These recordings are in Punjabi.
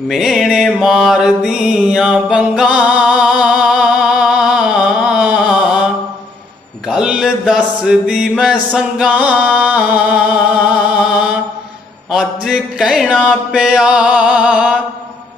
ਮੇਣੇ ਮਾਰਦੀਆਂ ਬੰਗਾ ਗੱਲ ਦੱਸਦੀ ਮੈਂ ਸੰਗਾ। ਅੱਜ ਕਹਿਣਾ ਪਿਆ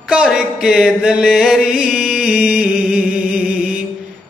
ਕਰਕੇ ਦਲੇਰੀ।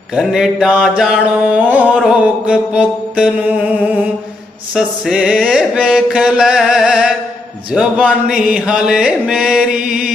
ਕੈਨੇਡਾ ਜਾਣੋ ਰੋਕ ਪੁੱਤ ਨੂੰ, ਸੱਸੇ ਵੇਖ ਲੈ। ਜਵਾਨੀ ਹਲੇ ਮੇਰੀ।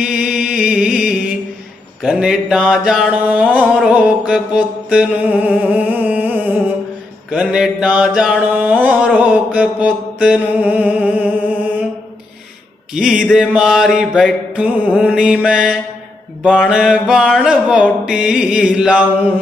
ਕੈਨੇਡਾ ਜਾਣੋ ਰੋਕ ਪੁੱਤ ਨੂੰ। ਕੈਨੇਡਾ ਜਾਣੋ ਰੋਕ ਪੁੱਤ ਨੂੰ। ਕੀ ਦੇ ਮਾਰੀ ਬੈਠੂ ਨੀ ਮੈਂ? ਬਣ ਬਣ ਵੋਟੀ ਲਾਉਂ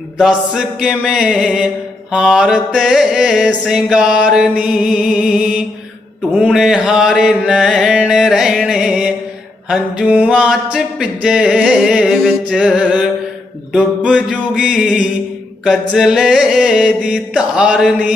ਦੱਸ ਕਿਵੇਂ ਹਾਰ ਤੇ ਸਿੰਗਾਰਨੀ? ਟੂਣੇ ਹਾਰੇ ਨੈਣ ਰਹਿਣੇ, ਹੰਝੂਆਂ ਚ ਭਿੱਜੇ ਵਿੱਚ। ਡੁੱਬ ਜੂਗੀ ਕਜਲੇ ਦੀ ਧਾਰਨੀ,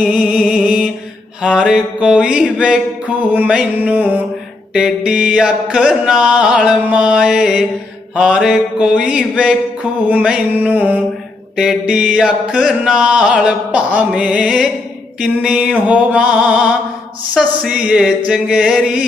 ਹਰ ਕੋਈ ਵੇਖੂ ਮੈਨੂੰ ਟੇਡੀ ਅੱਖ ਨਾਲ ਮਾਏ। ਹਰ ਕੋਈ ਵੇਖੂ ਮੈਨੂੰ ਟੇਡੀ ਅੱਖ ਨਾਲ ਭਾਵੇਂ ਕਿੰਨੀ ਹੋਵਾਂ ਸੱਸੀਏ ਚੰਗੇਰੀ।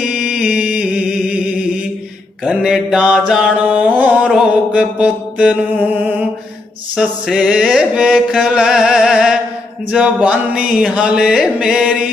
ਕੈਨੇਡਾ ਜਾਣੋ ਰੋਕ ਪੁੱਤ ਨੂੰ, ਸੱਸੇ ਵੇਖ ਲੈ ਜਵਾਨੀ ਹਲੇ ਮੇਰੀ।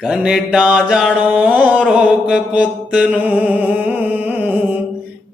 ਕੈਨੇਡਾ ਜਾਣੋ ਰੋਕ ਪੁੱਤ ਨੂੰ,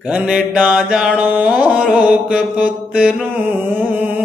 ਕੈਨੇਡਾ ਜਾਣੋ ਰੋਕ ਪੁੱਤ ਨੂੰ।